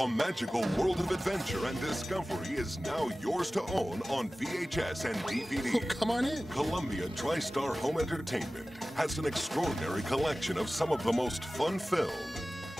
A magical world of adventure and discovery is now yours to own on VHS and DVD. Come on in. Columbia TriStar Home Entertainment has an extraordinary collection of some of the most fun-filled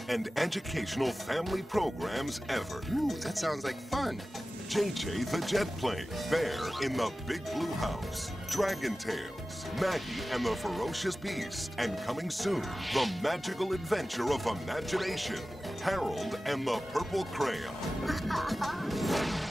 and educational family programs ever. Ooh, that sounds like fun. JJ the Jet Plane, Bear in the Big Blue House, Dragon Tales, Maggie and the Ferocious Beast, and coming soon, The Magical Adventure of Imagination, Harold and the Purple Crayon.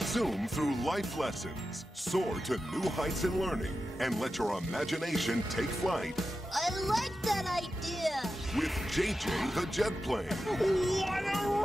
Zoom through life lessons, soar to new heights in learning, and let your imagination take flight I like that idea. with JJ the Jet Plane. What a ride!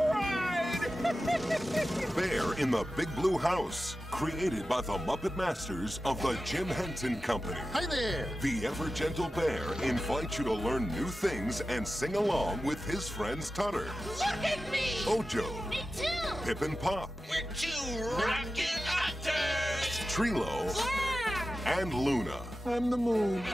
Bear in the Big Blue House, created by the Muppet Masters of the Jim Henson Company. Hi there. The ever gentle bear invites you to learn new things and sing along with his friends Tutter, Look at me. Ojo, Me too. Pip and Pop, We're two rocket actors! Treelo, Yeah. and Luna. I'm the moon.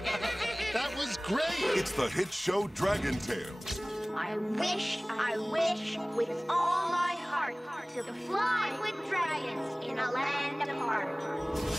That was great. It's the hit show Dragon Tales. I wish, I wish with all my heart to fly with dragons in a land apart.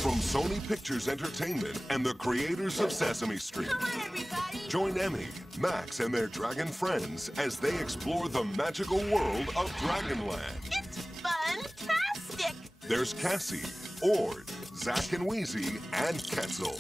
From Sony Pictures Entertainment and the creators of Sesame Street. Come on, everybody. Join Emmy, Max, and their dragon friends as they explore the magical world of Dragonland. It's fantastic. There's Cassie, Ord, Zak and Wheezie, and Quetzal.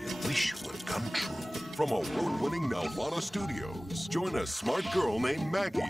Your wish will come true. From award-winning Nelvana Studios, join a smart girl named Maggie.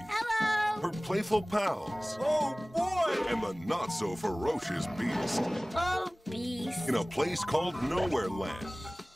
Her playful pals, Oh boy! and the not-so-ferocious Beast Oh, beast. in a place called Nowhere Land,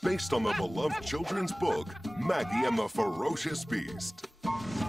based on the beloved children's book, Maggie and the Ferocious Beast.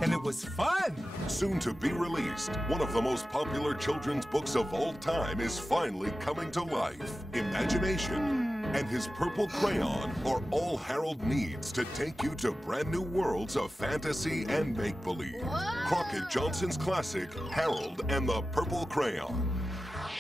And it was fun! Soon to be released, one of the most popular children's books of all time is finally coming to life. Imagination and his purple crayon are all Harold needs to take you to brand new worlds of fantasy and make-believe. Crockett Johnson's classic, Harold and the Purple Crayon.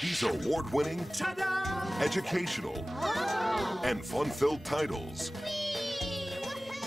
These award-winning, educational, and fun-filled titles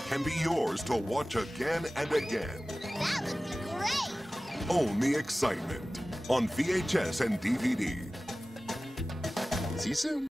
can be yours to watch again and again. That was great. Own the excitement on VHS and DVD. See you soon.